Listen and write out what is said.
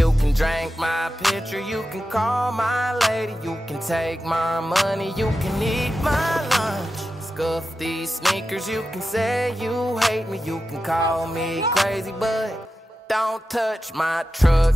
You can drink my picture, you can call my lady, you can take my money, you can eat my lunch. Scuff these sneakers, you can say you hate me, you can call me crazy, but don't touch my truck.